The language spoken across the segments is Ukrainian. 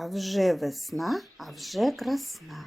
А вже весна, а вже красна.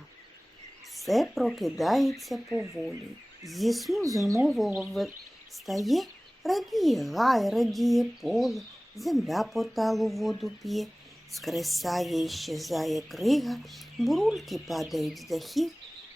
Все прокидається поволі. Зі сну зимового ви- стає, радіє гай, радіє поле, земля по талу воду п'є, скресає і щезає крига, бурульки падають з дахів,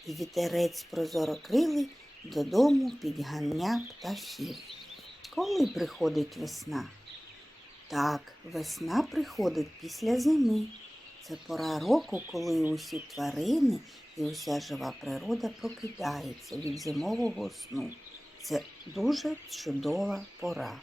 і вітерець прозорокрилий додому підгання птахів. Коли приходить весна? Так, весна приходить після зими. Це пора року, коли усі тварини і уся жива природа прокидається від зимового сну. Це дуже чудова пора.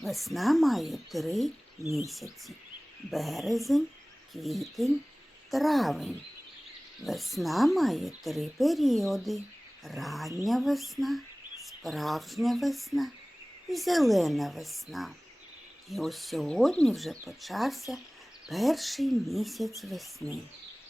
Весна має три місяці березень, квітень, травень. Весна має три періоди рання весна, справжня весна і зелена весна. І ось сьогодні вже почався перший місяць весни.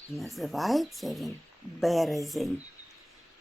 І називається він березень.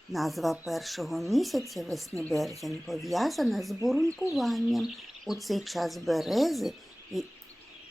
Назва першого місяця весни березень пов'язана з бурункуванням у цей час берези і,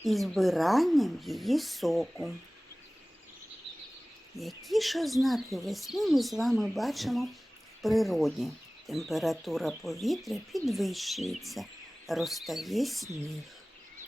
і збиранням її соку. Які ж ознаки весни ми з вами бачимо в природі? Температура повітря підвищується, розтає сніг.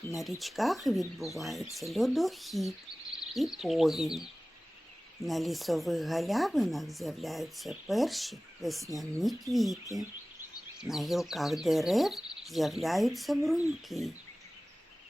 На річках відбувається льодохід і повінь. На лісових галявинах з'являються перші весняні квіти. На гілках дерев з'являються бруньки.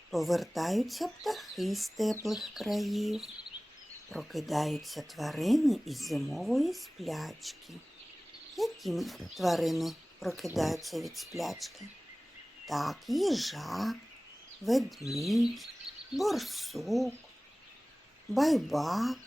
Повертаються птахи з теплих країв. Прокидаються тварини із зимової сплячки. Які тварини прокидаються від сплячки? Так, їжак, ведмідь, борсук, байбак,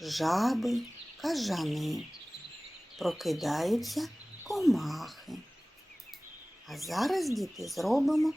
жаби, кажани. Прокидаються комахи. А зараз, діти, зробимо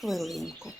хвилинку.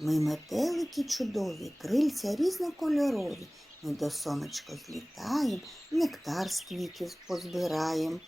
Ми метелики чудові, крильця різнокольорові. Ми до сонечка злітаємо, нектар з квітів позбираємо,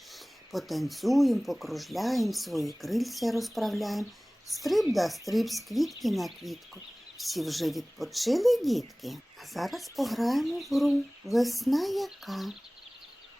потанцюємо, покружляємо, свої крильця розправляємо. Стриб да стриб з квітки на квітку. Всі вже відпочили, дітки. А зараз пограємо в гру. Весна яка?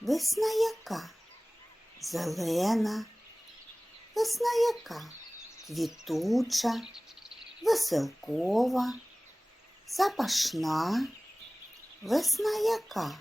Весна яка? Зелена. Весна яка? Квітуча, веселкова, запашна. Весна яка?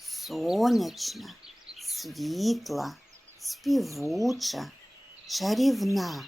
Сонячна, світла, співуча, чарівна.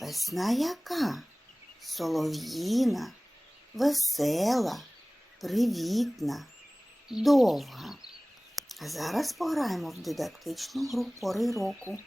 Весна яка? Солов'їна, весела, привітна, довга. А зараз пограємо в дидактичну гру пори року.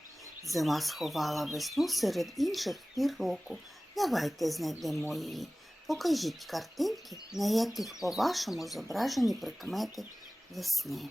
Зима сховала весну серед інших пір року. Давайте знайдемо її. Покажіть картинки, на яких, по-вашому, зображені прикмети весни.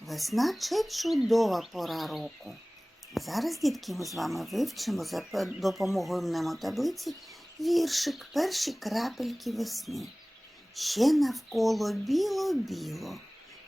Весна це чудова пора року. Зараз, дітки, ми з вами вивчимо за допомогою мнемотаблиці віршик перші крапельки весни. Ще навколо біло-біло,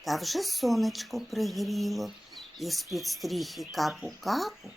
та вже сонечко пригріло, і з-під стріхи капу-капу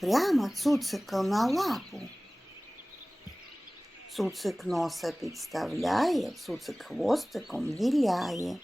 прямо цуцика на лапу. Цуцик носа підставляє, цуцик хвостиком віляє.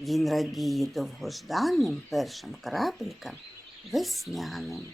Він радіє довгожданним першим крапелькам весняним.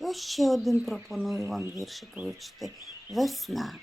І ще один пропоную вам віршик вивчити. Весна.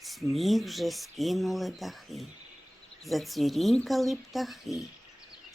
Сніг вже скинули дахи, зацвірінькали птахи,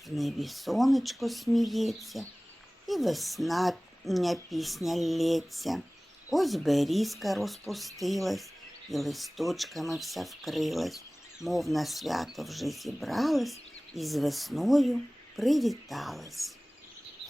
в небі сонечко сміється, і весна пісня лється. Ось берізка розпустилась, і листочками вся вкрилась, мов на свято вже зібралась і з весною привіталась.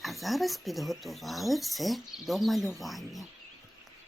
А зараз підготували все до малювання.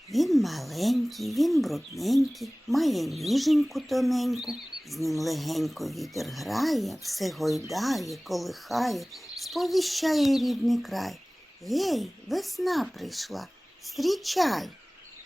Він маленький, він брудненький, має ніженьку тоненьку, з ним легенько вітер грає, все гойдає, колихає, сповіщає рідний край. Гей, весна прийшла, зустрічай.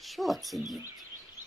Що це, дітки?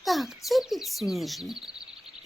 Так, це підсніжник.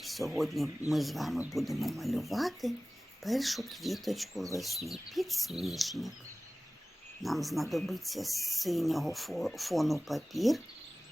І сьогодні ми з вами будемо малювати першу квіточку весни підсніжник. Нам знадобиться з синього фону папір,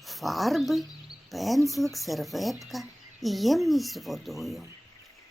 фарби, пензлик, серветка і ємність з водою.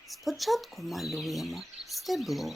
Спочатку малюємо стебло,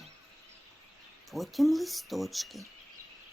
потім листочки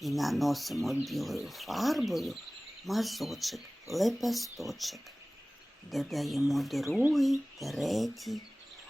і наносимо білою фарбою мазочок, лепесточок. Додаємо другий, третій,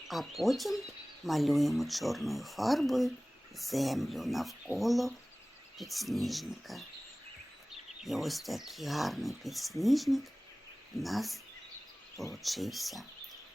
а потім малюємо чорною фарбою землю навколо підсніжника. І ось такий гарний підсніжник у нас получився.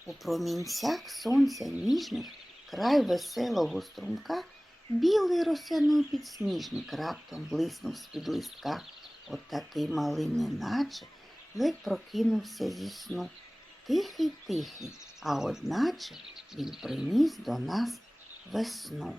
У промінцях сонця ніжних край веселого струмка білий росяний підсніжник раптом блиснув з-під листка. От такий малий неначе ледь прокинувся зі сну. Тихий, тихий, а одначе він приніс до нас весну.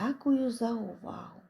Дякую за увагу.